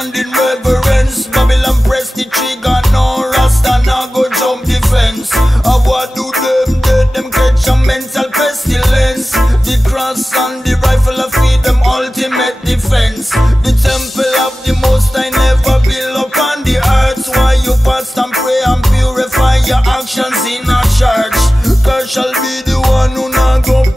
demanding reverence. Babylon press the trigger, no Rasta, now go jump the fence. I what do them dead, them catch a mental pestilence. The cross and the rifle, I feed them ultimate defense. The temple of the most High never build upon the earth. Why you fast and pray and purify your actions in a church? God shall be the one who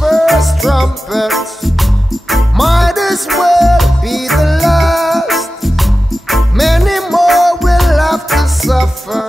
first trumpet. Might as well be the last. Many more will have to suffer.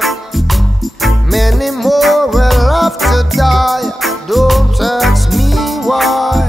Many more will have to die. Don't ask me why.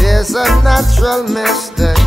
There's a natural mystic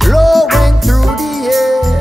blowing through the air.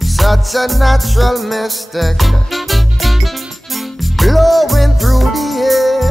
Such a natural mystic blowing through the air.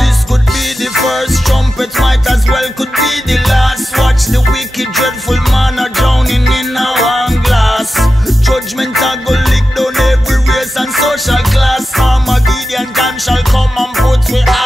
This could be the first trumpet, might as well could be the last. Watch the wicked, dreadful man a drowning in a one glass. Judgment a go lick down every race and social class. Armagideon time shall come and put we all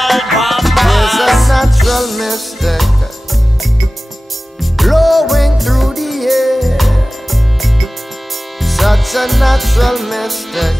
a natural mystic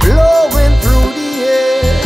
blowing through the air.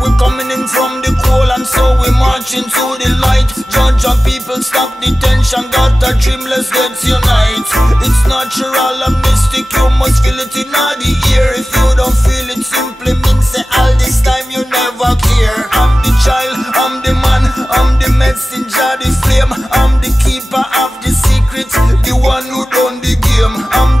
We're coming in from the cold and so we marching to the light. And people stop the tension, got a dream, let's unite. It's natural and mystic, you must feel it in all the ear. If you don't feel it, simply means say all this time you never care. I'm the child, I'm the man, I'm the messenger, the flame. I'm the keeper of the secret, the one who done the game. I'm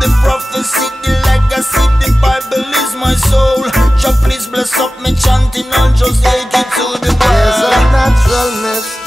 the prophecy, the legacy, the Bible is my soul. Jah please bless up me chanting and just take it to the world There's a world.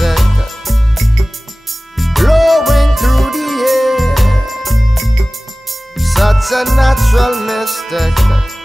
A natural mystic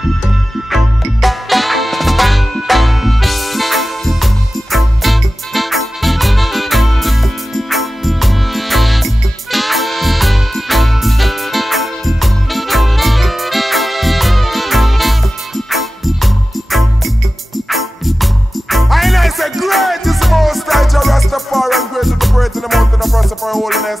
Great is the most high, Rastafari, great is the great in the mountain of Rastafari holiness.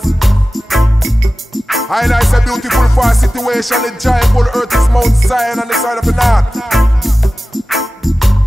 I know it's a beautiful far situation, the giant whole earth is Mount Zion on the side of the north.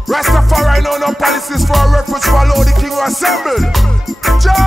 Rastafari know no policies for a refuge, follow the king who assembled. John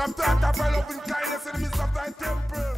Raptor, I fell up in kindness in the midst of thy temple.